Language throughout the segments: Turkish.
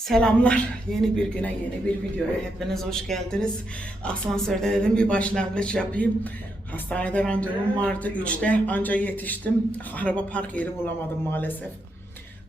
Selamlar. Yeni bir güne, yeni bir videoya hepiniz hoş geldiniz. Asansörde dedim bir başlangıç yapayım. Hastanede randevum vardı. Üçte anca yetiştim. Araba park yeri bulamadım maalesef.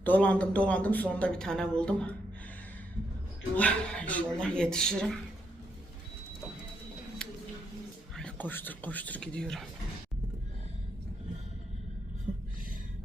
Dolandım dolandım sonunda bir tane buldum. Ah, İnşallah yetişirim. Koştur koştur gidiyorum.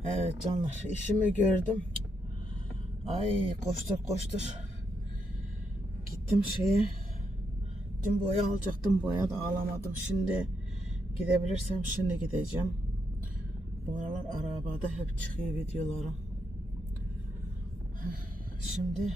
Evet canlar işimi gördüm. Ay koştur koştur. Gittim şeye. Dün boya alacaktım. Boya da alamadım. Şimdi gidebilirsem şimdi gideceğim. Bu aralar arabada hep çıkıyor videolarım. Şimdi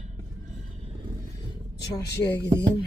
çarşıya gideyim.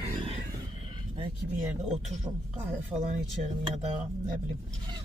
Belki bir yerde otururum. Kahve falan içerim ya da ne bileyim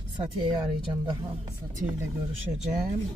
Satiye'yi arayacağım daha. Satiye ile görüşeceğim.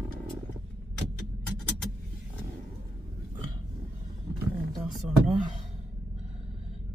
Ondan sonra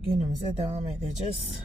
günümüze devam edeceğiz.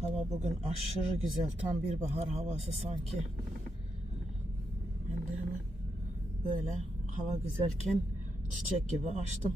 Hava bugün aşırı güzel. Tam bir bahar havası sanki. Ben de hemen böyle hava güzelken çiçek gibi açtım.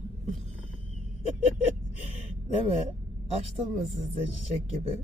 Değil mi? Açtım mı siz de çiçek gibi?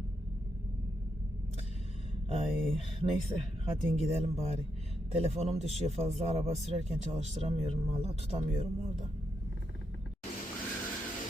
Ay neyse hadi gidelim bari. Telefonum düşüyor fazla araba sürerken çalıştıramıyorum valla tutamıyorum orada.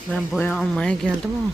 Ben boya almaya geldim ama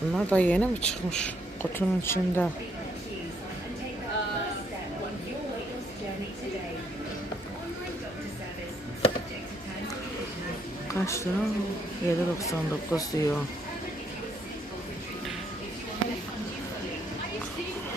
bunlar da yeni mi çıkmış kutunun içinde? Kaç lira? 7.99 diyor.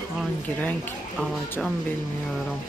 Hangi renk alacağım bilmiyorum.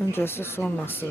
Long-lasting lash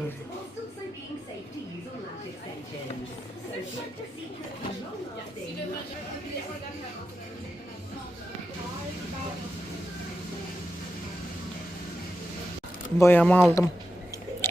Boyamı aldım.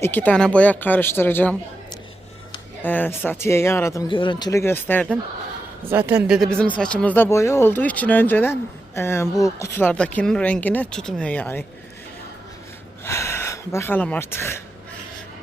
İki tane boya karıştıracağım. Ee, Satiye'yi aradım. Görüntülü gösterdim. Zaten dedi bizim saçımızda boya olduğu için önceden e, bu kutulardakinin rengini tutmuyor yani. Bakalım artık.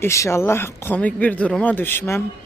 İnşallah komik bir duruma düşmem.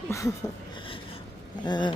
Ee,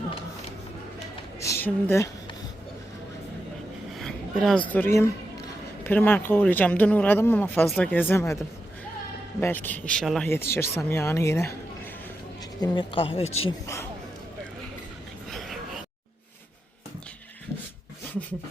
şimdi biraz durayım. Primark'a uğrayacağım. Dün uğradım ama fazla gezemedim. Belki inşallah yetişirsem yani yine. Gideyim bir kahve içeyim.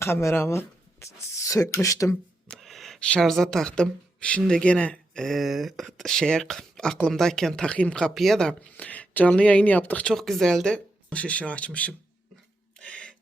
Kameramı sökmüştüm. Şarja taktım. Şimdi gene e, şeye aklımdayken takayım kapıya da canlı yayın yaptık çok güzeldi. Şişe açmışım.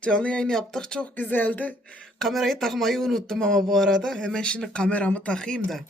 Canlı yayın yaptık çok güzeldi. Kamerayı takmayı unuttum ama bu arada. Hemen şimdi kameramı takayım da.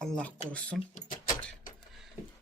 Allah korusun.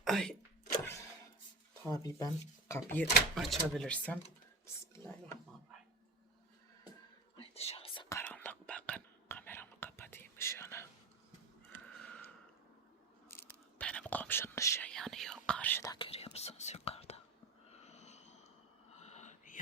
Ay. Tabii ben kapıyı açabilirsem. Bismillahirrahmanirrahim. Ay dışarısı karanlık bakın. Kameramı kapatayım ışığını. Benim komşunun ışığı yanıyor. Karşıda görüyor musunuz yukarıda?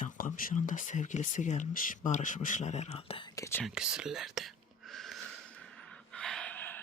Yan komşunun da sevgilisi gelmiş. Barışmışlar herhalde. Geçen küsürlerde.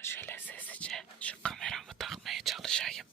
Şöyle sessizce şu kameramı takmaya çalışayım.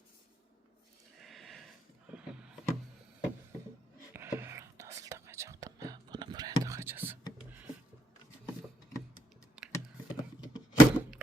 Nasıl takacaktım ya? Bunu buraya takacağız.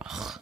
Ah.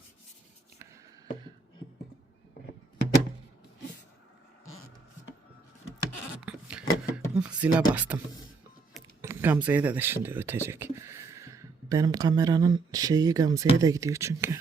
Zile bastım. Gamze'ye de de şimdi ötecek. Benim kameranın şeyi Gamze'ye de gidiyor çünkü.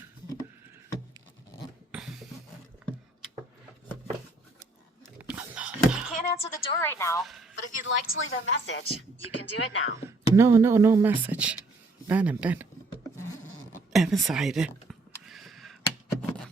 No no no message. Benim ben. Evin sahibi.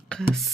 Kız.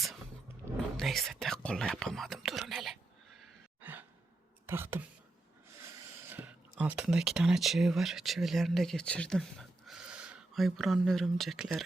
çivi var. Çivilerini de geçirdim. Ay buranın örümcekleri.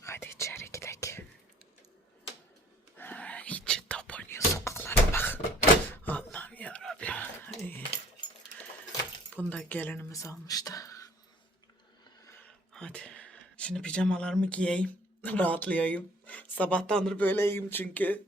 Hadi içeri gidelim. İçi tabanıyor sokaklara bak. Allah'ım yarabbim. Ay. Bunu da gelinimiz almıştı. Hadi. Şimdi pijamalarımı giyeyim. Rahatlayayım. Sabahtandır böyleyim çünkü.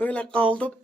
Böyle kaldım.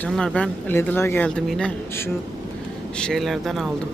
Canlar ben Lidl'a geldim yine. Şu şeylerden aldım.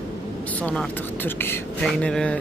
Son artık Türk peynirleri.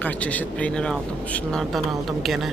Kaç çeşit peynir aldım. Şunlardan aldım gene.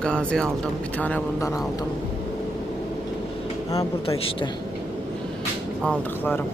Gazi aldım. Bir tane bundan aldım. Ha burada işte. Aldıklarım.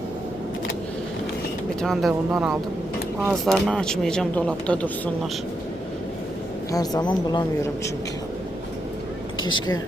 Bir tane de bundan aldım. Ağızlarını açmayacağım. Dolapta dursunlar. Her zaman bulamıyorum çünkü. Keşke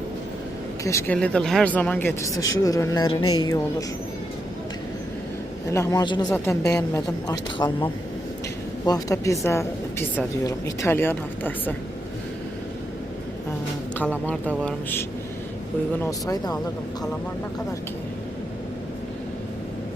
keşke Lidl her zaman getirse şu ürünleri ne iyi olur. E, Lahmacunu zaten beğenmedim. Artık almam. Bu hafta pizza pizza diyorum. İtalyan haftası. Ee, kalamar da varmış. Uygun olsaydı alırdım. Kalamar ne kadar ki?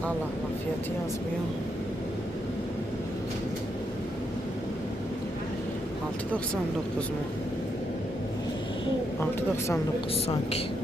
Allah Allah fiyatı yazmıyor. 6.99 mu? 6.99 sanki.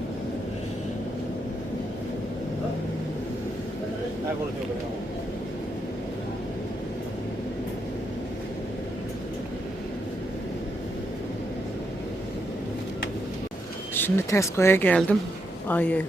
Şimdi Tesco'ya geldim. Ay e,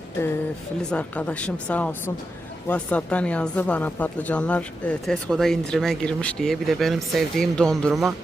Filiz arkadaşım sağ olsun WhatsApp'tan yazdı bana patlıcanlar e, Tesco'da indirime girmiş diye. Bir de benim sevdiğim dondurma.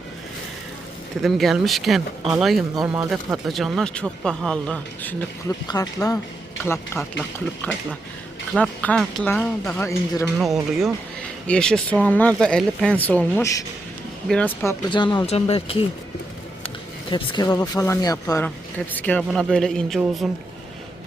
Dedim gelmişken alayım. Normalde patlıcanlar çok pahalı. Şimdi kulüp kartla, klap kartla, kulüp kartla. Klap kartla daha indirimli oluyor. Yeşil soğanlar da 50 pence olmuş. Biraz patlıcan alacağım belki Tepsi kebabı falan yaparım. Tepsi kebabına böyle ince uzun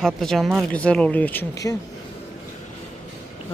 patlıcanlar güzel oluyor çünkü. Ee,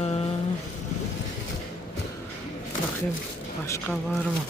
bakayım başka var mı?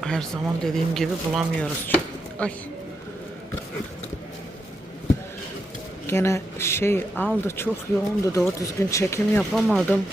Her zaman dediğim gibi bulamıyoruz. çünkü. Ay. Gene şey aldı çok yoğundu doğru düzgün çekim yapamadım.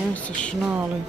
Neyse şunu alayım.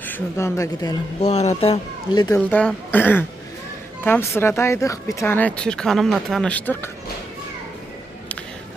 Şuradan da gidelim. Bu arada Lidl'da tam sıradaydık. Bir tane Türk hanımla tanıştık.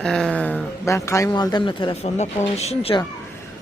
Ee, ben kayınvalidemle telefonda konuşunca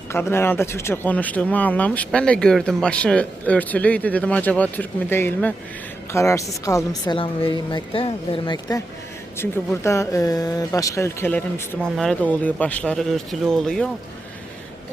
kadın herhalde Türkçe konuştuğumu anlamış. Ben de gördüm başı örtülüydü. Dedim acaba Türk mü değil mi? Kararsız kaldım selam vermekte, vermekte. Çünkü burada e, başka ülkelerin Müslümanları da oluyor. Başları örtülü oluyor.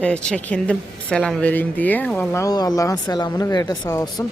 E, çekindim selam vereyim diye. Vallahi o Allah'ın selamını verdi sağ olsun.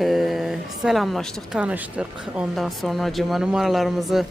E, selamlaştık, tanıştık. Ondan sonra cuma numaralarımızı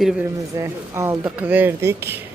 birbirimize aldık, verdik.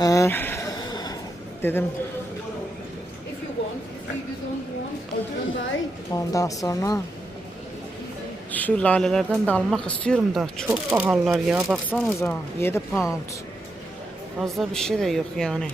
E, dedim ondan sonra şu lalelerden de almak istiyorum da çok pahalılar ya baksanıza 7 pound. Fazla bir şey de yok yani.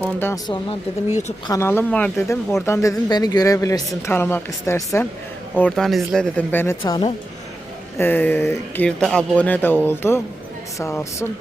Ondan sonra dedim YouTube kanalım var dedim. Oradan dedim beni görebilirsin tanımak istersen. Oradan izle dedim beni tanı. Ee, girdi abone de oldu. Sağ olsun.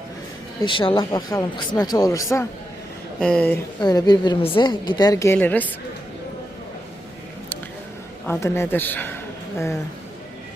İnşallah bakalım kısmet olursa e, öyle birbirimize gider geliriz. Adı nedir? Ee,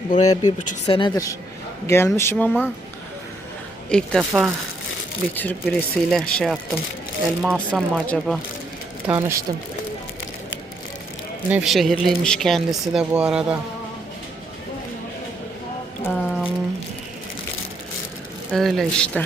buraya bir buçuk senedir gelmişim ama ilk defa bir Türk birisiyle şey yaptım. Elma alsam mı acaba? Tanıştım. Nevşehirliymiş kendisi de bu arada. Am, öyle işte.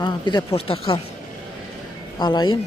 Aa, bir de portakal alayım.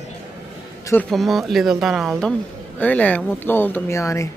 Turpumu Lidl'dan aldım. Öyle mutlu oldum yani.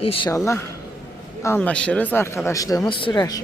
İnşallah anlaşırız. Arkadaşlığımız sürer.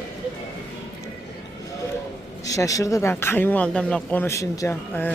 Şaşırdı ben kayınvalidemle konuşunca. Ee,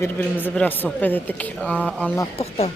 birbirimizi biraz sohbet ettik. Aa, anlattık da.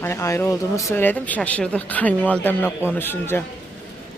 Hani ayrı olduğumu söyledim. Şaşırdı kayınvalidemle konuşunca.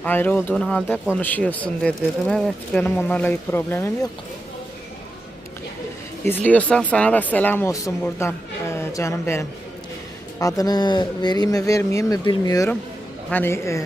Ayrı olduğun halde konuşuyorsun dedi dedim. Evet benim onlarla bir problemim yok. İzliyorsan sana da selam olsun buradan ee, canım benim. Adını vereyim mi vermeyeyim mi bilmiyorum. Hani e,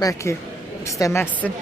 belki istemezsin.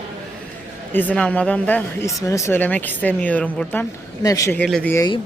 İzin almadan da ismini söylemek istemiyorum buradan. Nevşehirli diyeyim.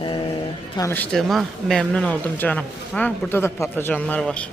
Ee, tanıştığıma memnun oldum canım. Ha burada da patlıcanlar var.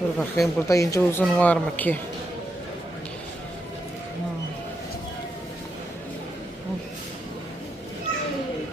Dur bakayım burada ince uzun var mı ki?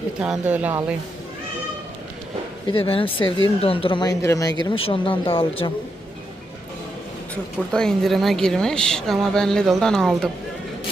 Bir tane de öyle alayım. Bir de benim sevdiğim dondurma indirime girmiş. Ondan da alacağım. Çok burada indirime girmiş ama ben Lidl'dan aldım.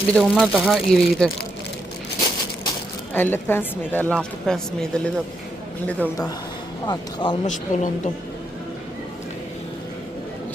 Bir de onlar daha iriydi. 50 pence miydi? 56 pence miydi Lidl, Lidl'da? Artık almış bulundum.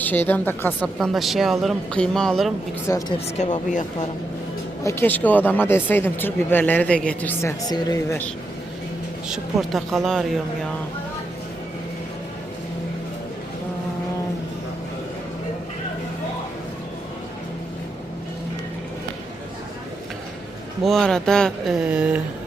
Şeyden de kasaptan da şey alırım, kıyma alırım. Bir güzel tepsi kebabı yaparım. E keşke o adama deseydim Türk biberleri de getirse. Sivri biber. Şu portakalı arıyorum ya. Bu arada e,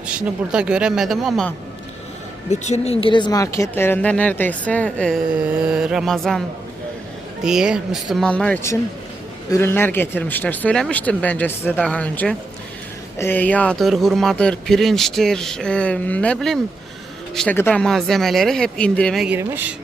şimdi burada göremedim ama bütün İngiliz marketlerinde neredeyse e, Ramazan diye Müslümanlar için ürünler getirmişler. Söylemiştim bence size daha önce. E, yağdır, hurmadır, pirinçtir, e, ne bileyim işte gıda malzemeleri hep indirime girmiş.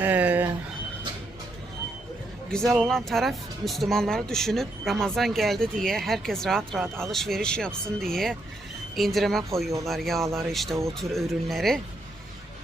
E, Güzel olan taraf Müslümanları düşünüp Ramazan geldi diye herkes rahat rahat alışveriş yapsın diye indirime koyuyorlar yağları işte o tür ürünleri.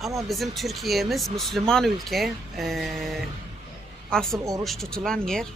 Ama bizim Türkiye'miz Müslüman ülke. Ee, asıl oruç tutulan yer.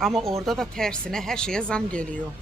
Ama orada da tersine her şeye zam geliyor.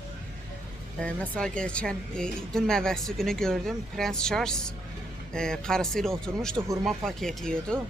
Ee, mesela geçen e, dün mevesi günü gördüm. Prens Charles e, karısıyla oturmuştu. Hurma paketliyordu.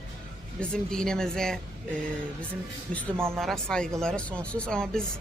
Bizim dinimize, e, bizim Müslümanlara saygıları sonsuz ama biz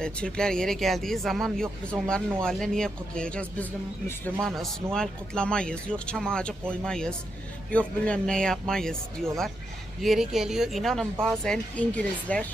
e, Türkler yere geldiği zaman yok biz onların Noel'ini niye kutlayacağız? Biz Müslümanız, Noel kutlamayız, yok çam ağacı koymayız, yok bilmem ne yapmayız diyorlar. Yeri geliyor inanın bazen İngilizler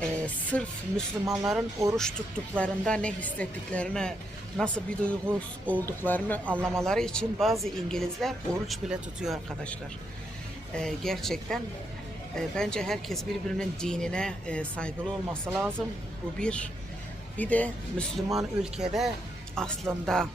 e, sırf Müslümanların oruç tuttuklarında ne hissettiklerini, nasıl bir duygu olduklarını anlamaları için bazı İngilizler oruç bile tutuyor arkadaşlar. E, gerçekten e, bence herkes birbirinin dinine e, saygılı olması lazım. Bu bir. Bir de Müslüman ülkede aslında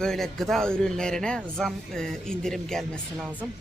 böyle gıda ürünlerine zam e, indirim gelmesi lazım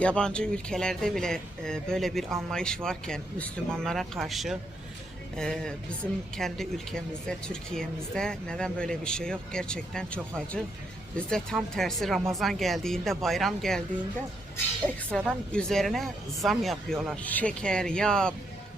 yabancı ülkelerde bile e, böyle bir anlayış varken Müslümanlara karşı e, bizim kendi ülkemizde, Türkiye'mizde neden böyle bir şey yok? Gerçekten çok acı. Bizde tam tersi Ramazan geldiğinde, bayram geldiğinde ekstradan üzerine zam yapıyorlar. Şeker, yağ,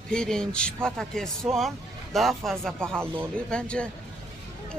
pirinç, patates, soğan daha fazla pahalı oluyor. Bence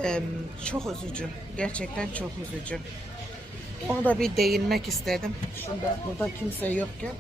e, çok üzücü. Gerçekten çok üzücü. Ona da bir değinmek istedim. Şurada burada kimse yokken.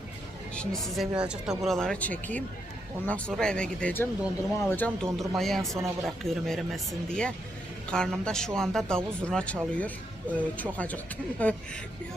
Şimdi size birazcık da buraları çekeyim. Ondan sonra eve gideceğim. Dondurma alacağım. Dondurmayı en sona bırakıyorum erimesin diye. Karnımda şu anda davul zurna çalıyor. Ee, çok acıktım.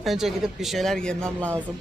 önce gidip bir şeyler yemem lazım.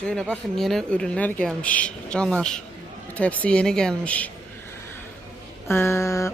Şöyle bakın yeni ürünler gelmiş. Canlar. Bu tepsi yeni gelmiş. Ee,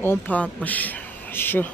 10 poundmış. Şu.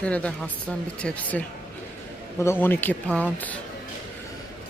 Şöyle de hastan bir tepsi. Bu da 12 pound.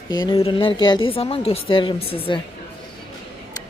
Yeni ürünler geldiği zaman gösteririm size.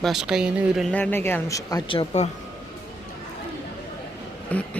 Başka yeni ürünler ne gelmiş acaba?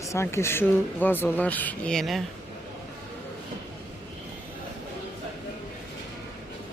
Sanki şu vazolar yeni.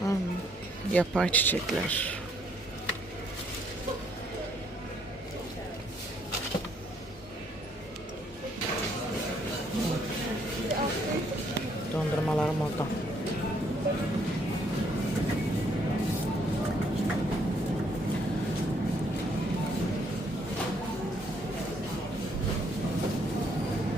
Hmm, Yapay çiçekler. Dondurmalarım orada.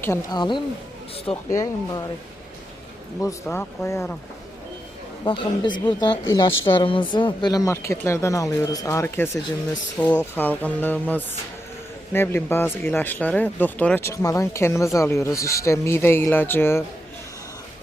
Varken alayım, stoklayayım bari. Buzluğa koyarım. Bakın biz burada ilaçlarımızı böyle marketlerden alıyoruz. Ağrı kesicimiz, soğuk algınlığımız, ne bileyim bazı ilaçları doktora çıkmadan kendimiz alıyoruz. İşte mide ilacı,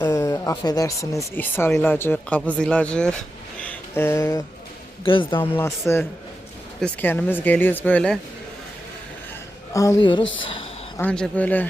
e, affedersiniz ishal ilacı, kabız ilacı, e, göz damlası. Biz kendimiz geliyoruz böyle alıyoruz. Anca böyle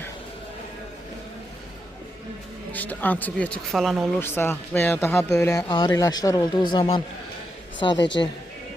işte antibiyotik falan olursa veya daha böyle ağır ilaçlar olduğu zaman sadece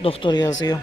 doktor yazıyor.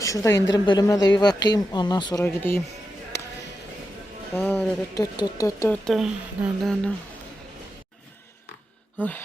Şurada indirim bölümüne de bir bakayım ondan sonra gideyim.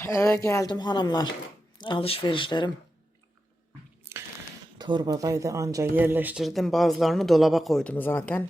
Eve geldim hanımlar. Alışverişlerim torbadaydı anca yerleştirdim. Bazılarını dolaba koydum zaten.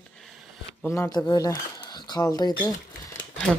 Bunlar da böyle kaldıydı.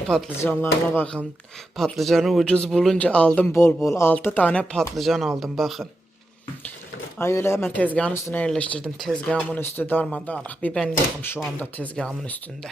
Patlıcanlarıma bakın. Patlıcanı ucuz bulunca aldım bol bol. 6 tane patlıcan aldım bakın. Ay öyle hemen tezgahın üstüne yerleştirdim. Tezgahımın üstü darmadağınık. Bir ben yokum şu anda tezgahımın üstünde.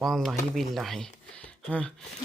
Vallahi billahi.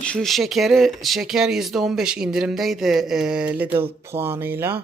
Şu şekeri şeker %15 indirimdeydi e, Lidl puanıyla.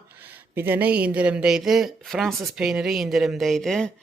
Bir de ne indirimdeydi? Fransız peyniri indirimdeydi.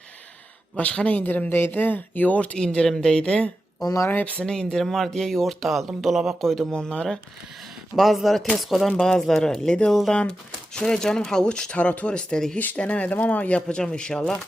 Başka ne indirimdeydi? Yoğurt indirimdeydi. Onlara hepsine indirim var diye yoğurt da aldım. Dolaba koydum onları. Bazıları Tesco'dan bazıları Lidl'dan. Şöyle canım havuç tarator istedi. Hiç denemedim ama yapacağım inşallah.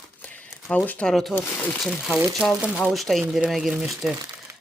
Havuç tarator için havuç aldım. Havuç da indirime girmişti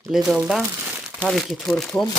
Lidl'da. Tabii ki turpum.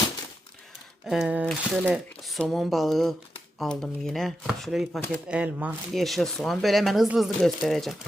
Ee, şöyle somon balığı aldım yine. Şöyle bir paket elma, yeşil soğan. Böyle hemen hızlı hızlı göstereceğim.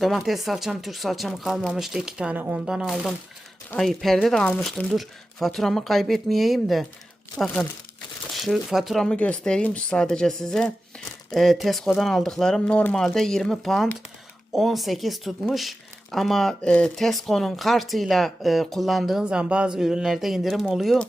Domates salçam, Türk salçam kalmamıştı. iki tane ondan aldım. Ay perde de almıştım. Dur faturamı kaybetmeyeyim de. Bakın şu faturamı göstereyim sadece size. Ee, Tesco'dan aldıklarım normalde 20 pound 18 tutmuş. Ama e, Tesco'nun kartıyla e, kullandığın zaman bazı ürünlerde indirim oluyor.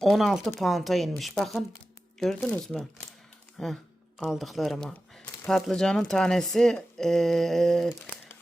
16 pound'a inmiş. Bakın gördünüz mü? Heh, aldıklarıma. Patlıcanın tanesi e,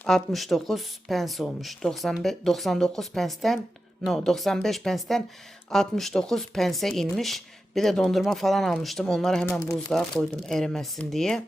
69 pence olmuş. 95, 99 pensten no 95 pensten 69 pense inmiş. Bir de dondurma falan almıştım. Onları hemen buzluğa koydum erimesin diye.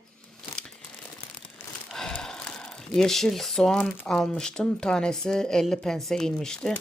Yeşil soğan almıştım. Tanesi 50 pense inmişti.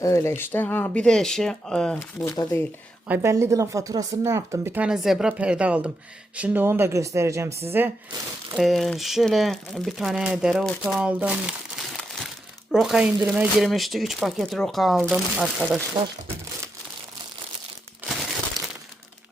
Öyle işte. Ha bir de şey e, burada değil. Ay ben Lidl'ın faturasını ne yaptım? Bir tane zebra perde aldım. Şimdi onu da göstereceğim size. E, şöyle bir tane dereotu aldım. Roka indirime girmişti. 3 paket roka aldım arkadaşlar.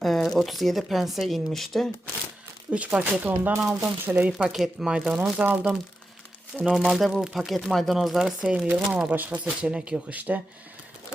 E, 37 pense inmişti. 3 paket ondan aldım. Şöyle bir paket maydanoz aldım. Normalde bu paket maydanozları sevmiyorum ama başka seçenek yok işte.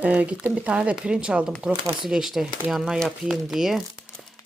Ee, gittim bir tane de pirinç aldım kuru fasulye işte yanına yapayım diye.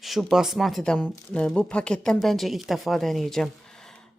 Şu basmati'den e, bu paketten bence ilk defa deneyeceğim.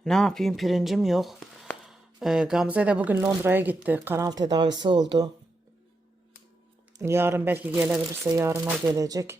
Ne yapayım pirincim yok. Ee, Gamze de bugün Londra'ya gitti. Kanal tedavisi oldu. Yarın belki gelebilirse yarın o gelecek.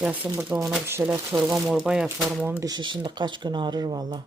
Gelsin burada ona bir şeyler çorba morba yaparım. Onun dişi şimdi kaç gün ağrır valla.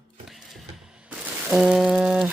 Ee,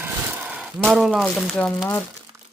marul aldım canlar.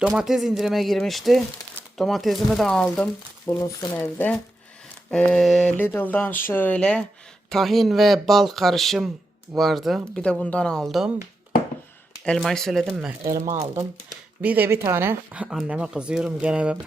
Domates indirime girmişti. Domatesimi de aldım. Bulunsun evde. Ee, Lidl'dan şöyle tahin ve bal karışım vardı. Bir de bundan aldım. Elmayı söyledim mi? Elma aldım. Bir de bir tane anneme kızıyorum gene ben.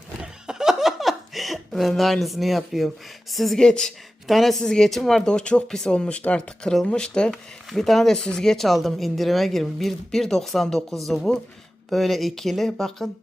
ben de aynısını yapıyorum. Süzgeç. Bir tane süzgecim vardı. O çok pis olmuştu artık kırılmıştı. Bir tane de süzgeç aldım. indirime girmiş. 1.99'du bu. Böyle ikili. Bakın.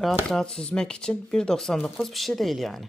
Rahat rahat süzmek için. 1.99 bir şey değil yani.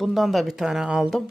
Bundan da bir tane aldım.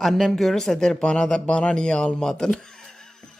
Annem görürse der bana da bana niye almadın?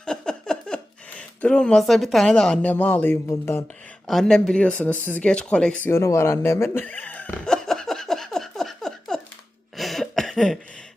Dur olmasa bir tane de anneme alayım bundan. Annem biliyorsunuz süzgeç koleksiyonu var annemin.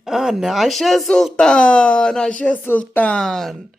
Anne Ayşe Sultan, Ayşe Sultan.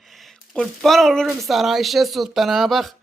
Kurban olurum sana Ayşe Sultan'a bak.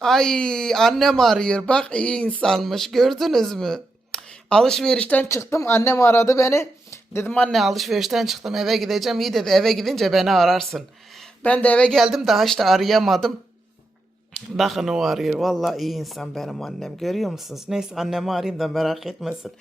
Ay annem arıyor bak iyi insanmış gördünüz mü? Alışverişten çıktım annem aradı beni. Dedim anne alışverişten çıktım eve gideceğim. İyi dedi eve gidince beni ararsın. Ben de eve geldim daha işte arayamadım. Bakın o arıyor. Vallahi iyi insan benim annem. Görüyor musunuz? Neyse annemi arayayım da merak etmesin.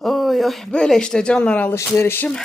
Oy oy böyle işte canlar alışverişim.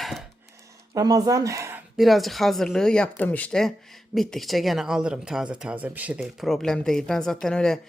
Ramazan birazcık hazırlığı yaptım işte. Bittikçe gene alırım taze taze bir şey değil. Problem değil. Ben zaten öyle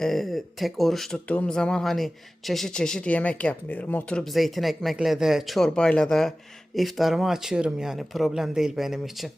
e, tek oruç tuttuğum zaman hani çeşit çeşit yemek yapmıyorum. Oturup zeytin ekmekle de çorbayla da iftarımı açıyorum yani. Problem değil benim için.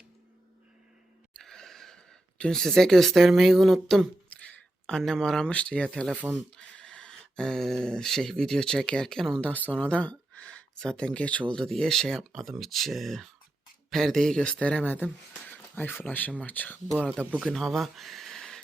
Dün size göstermeyi unuttum. Annem aramıştı ya telefon Ee, şey video çekerken ondan sonra da zaten geç oldu diye şey yapmadım hiç e, perdeyi gösteremedim. Ay flaşım açık. Bu arada bugün hava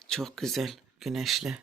çok güzel güneşli.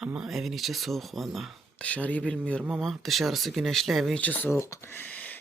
Ama evin içi soğuk valla. Dışarıyı bilmiyorum ama dışarısı güneşli evin içi soğuk.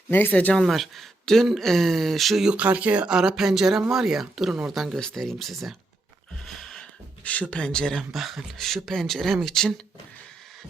Neyse canlar dün e, şu yukarıki ara pencerem var ya durun oradan göstereyim size. Şu pencerem bakın şu pencerem için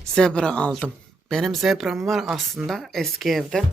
zebra aldım. Benim zebram var aslında eski evden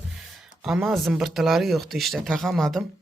ama zımbırtıları yoktu işte takamadım.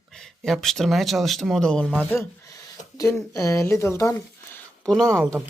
Yapıştırmaya çalıştım o da olmadı. Dün e, Lidl'dan bunu aldım.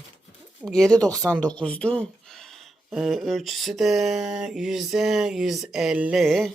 7.99'du. E, ölçüsü de 100'e 150.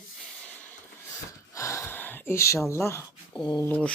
İnşallah olur.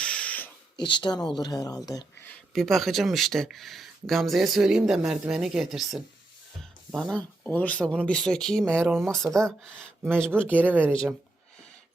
İçten olur herhalde. Bir bakacağım işte. Gamze'ye söyleyeyim de merdiveni getirsin. Bana olursa bunu bir sökeyim. Eğer olmazsa da mecbur geri vereceğim.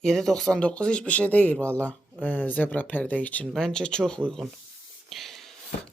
7.99 hiçbir şey değil valla. Ee, zebra perde için. Bence çok uygun.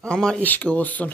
Ama iş olsun.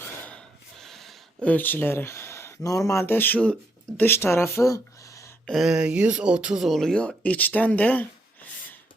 Ölçüleri. Normalde şu dış tarafı e, 130 oluyor. İçten de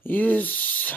100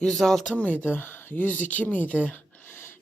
106 mıydı? 102 miydi?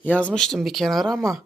Yazmıştım bir kenara ama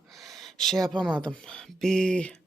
şey yapamadım. Bir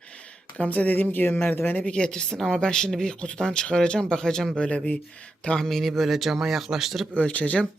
Gamze dediğim gibi merdiveni bir getirsin ama ben şimdi bir kutudan çıkaracağım. Bakacağım böyle bir tahmini böyle cama yaklaştırıp ölçeceğim.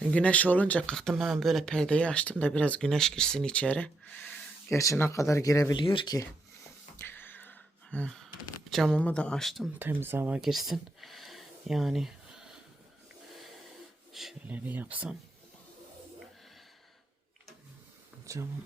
Güneş olunca kalktım hemen böyle perdeyi açtım da biraz güneş girsin içeri. Gerçi ne kadar girebiliyor ki. Camımı da açtım temiz hava girsin. Yani şöyle bir yapsam. Camım,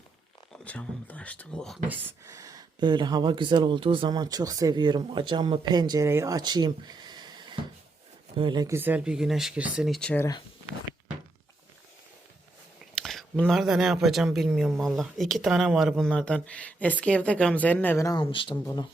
camımı da açtım. Oh mis. Böyle hava güzel olduğu zaman çok seviyorum. Camı pencereyi açayım. Böyle güzel bir güneş girsin içeri. Bunlar da ne yapacağım bilmiyorum valla. İki tane var bunlardan. Eski evde Gamze'nin evine almıştım bunu.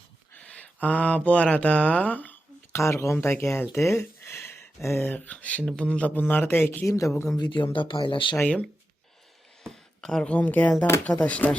Aa, bu arada kargom da geldi. Ee, şimdi bunu da bunları da ekleyeyim de bugün videomda paylaşayım. Kargom geldi arkadaşlar.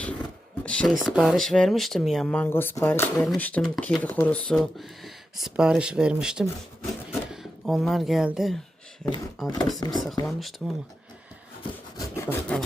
Şey sipariş vermiştim ya. Mango sipariş vermiştim. Kivi kurusu sipariş vermiştim. Onlar geldi. Şöyle adresimi saklamıştım ama. Bakalım.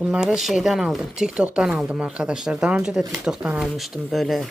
Bunları şeyden aldım. TikTok'tan aldım arkadaşlar. Daha önce de TikTok'tan almıştım böyle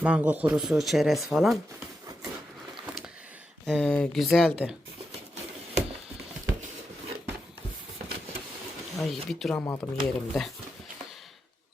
mango kurusu, çerez falan. Ee, güzeldi. Ay bir duramadım yerimde.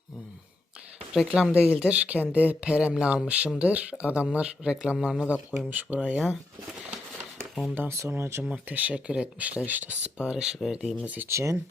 Hmm. Reklam değildir. Kendi peremle almışımdır. Adamlar reklamlarını da koymuş buraya. Ondan sonra acıma teşekkür etmişler işte sipariş verdiğimiz için.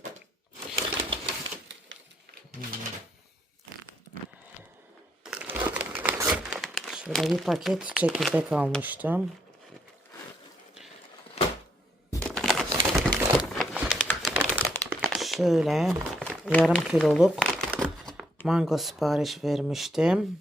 Şöyle bir paket çekirdek almıştım. Şöyle yarım kiloluk mango sipariş vermiştim.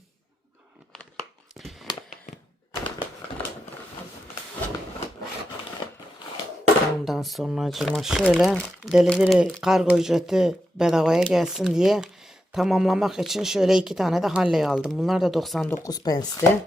Ondan sonra acıma şöyle delivery kargo ücreti bedavaya gelsin diye tamamlamak için şöyle iki tane de Halley aldım. Bunlar da 99 pensti.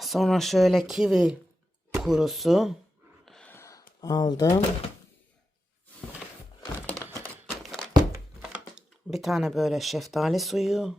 Sonra şöyle kivi kurusu aldım. Bir tane böyle şeftali suyu.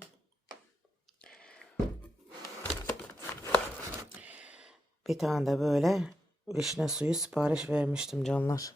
Bir tane de böyle vişne suyu sipariş vermiştim canlar.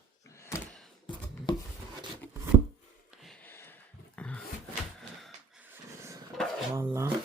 Vallahi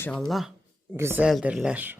inşallah güzeldirler.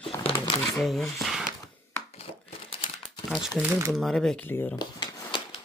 Şöyle dizeyim. Kaç gündür bunları bekliyorum.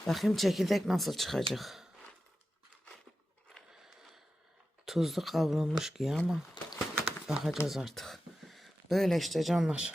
Bakayım çekirdek nasıl çıkacak. Tuzlu kavrulmuş ki ama bakacağız artık. Böyle işte canlar.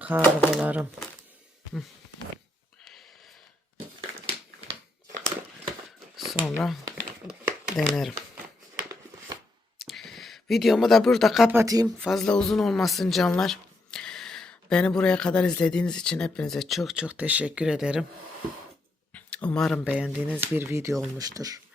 Kargolarım. Hı. Sonra denerim. Videomu da burada kapatayım. Fazla uzun olmasın canlar. Beni buraya kadar izlediğiniz için hepinize çok çok teşekkür ederim. Umarım beğendiğiniz bir video olmuştur.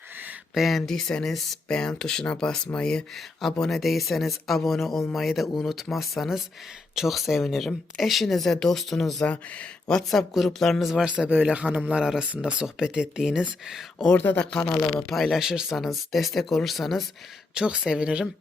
Beğendiyseniz beğen tuşuna basmayı, abone değilseniz abone olmayı da unutmazsanız çok sevinirim. Eşinize, dostunuza, WhatsApp gruplarınız varsa böyle hanımlar arasında sohbet ettiğiniz, orada da kanalımı paylaşırsanız, destek olursanız çok sevinirim.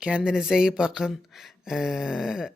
Kendinize iyi bakın. Ee,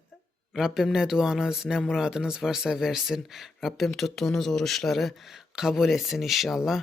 Rabbim ne duanız ne muradınız varsa versin. Rabbim tuttuğunuz oruçları kabul etsin inşallah.